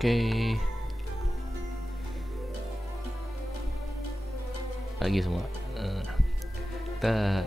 Oke. Pagi semua. Eh, kita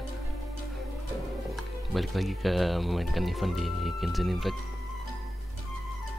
balik lagi ke memainkan event di Genshin Impact.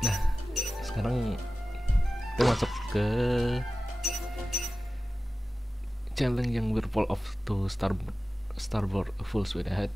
Nah, sekarang kita masuk ke challenge yang berpol of to star starboard full speed ahead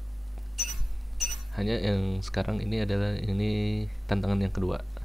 hanya yang sekarang ini adalah ini tantangan yang kedua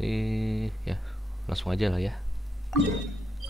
eh ya langsung aja lah ya.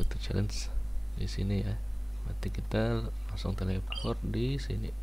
To challenge di sini ya. Mati kita langsung teleport di sini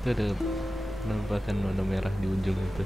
itu ada penampakan warna merah di ujung itu.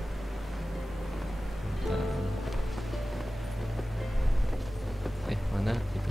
Eh mana itu?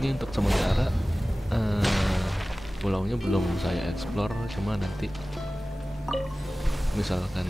Ini untuk sementara eh, pulaunya belum saya explore cuma nanti misalkan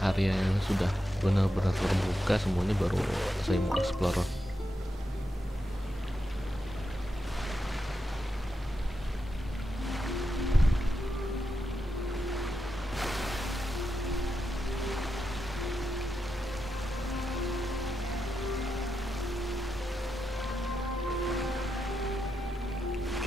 area yang sudah benar-benar terbuka semuanya baru saya mau explore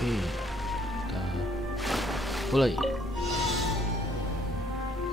Oke, kita mulai.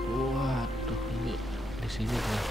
Waduh, ini di sini kan.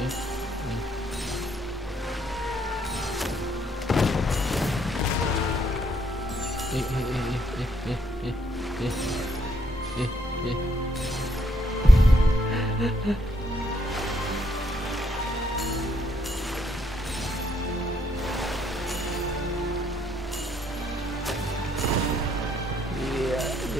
Eh, eh. Eh, eh, eh, eh, eh, eh, eh, eh, eh,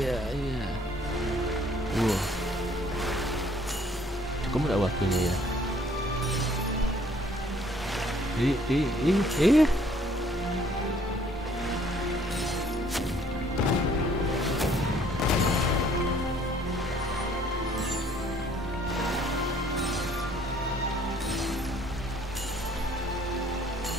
ya iya. iya. Wow cukup nggak waktunya ya? Di di ih eh iya.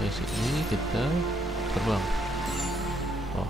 Dari sini kita terbang. Oh.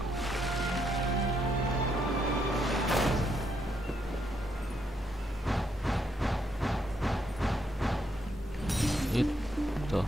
Itu.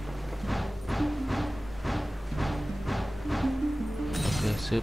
Oke, sip.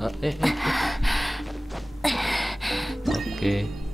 Ah, eh, eh, eh. Oke.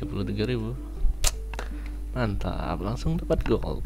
33.000 mantap langsung dapat gold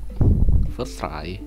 first try.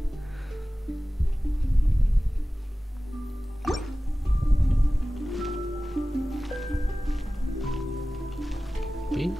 Oke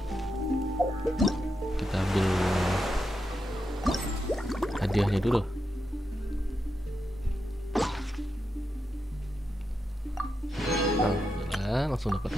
kita ambil hadiahnya dulu. Langsung dapat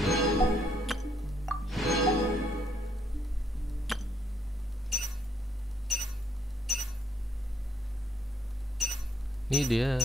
ini dia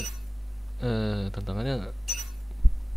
eh, tantangannya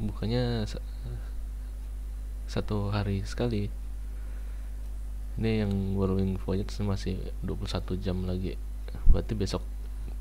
bukannya sa- satu hari sekali. Ini yang whirlwind voyage masih 21 jam lagi. Berarti besok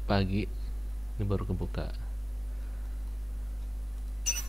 pagi ini baru kebuka.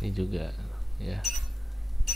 Ini juga ya.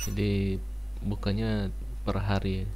Jadi bukannya per hari.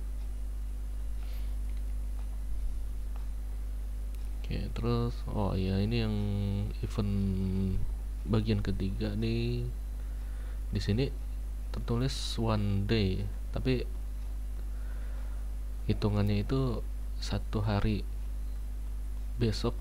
Oke, terus oh ya ini yang event bagian ketiga nih di sini tertulis one day, tapi hitungannya itu satu hari besok.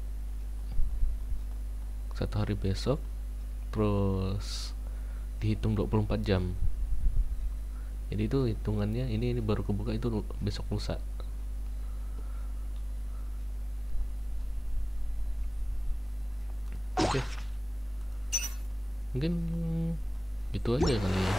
Satu hari besok terus dihitung 24 jam. Jadi itu hitungannya ini ini baru kebuka itu besok lusa mungkin itu aja kali ya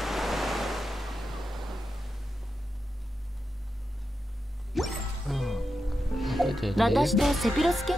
oh, itu aja kali ya 私とセピロスケ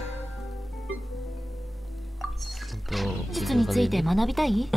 untuk 術 video につ kali いて ini 学びたい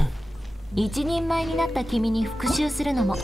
一人前になった君に復習するのも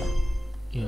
ya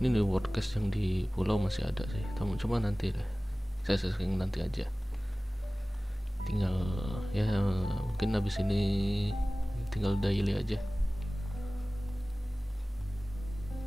ini nih podcast yang di pulau masih ada sih Tamu cuma nanti deh saya sering nanti aja tinggal ya mungkin habis ini tinggal daily aja.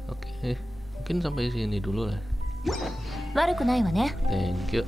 Oke okay. mungkin sampai sini dulu lah. Thank you.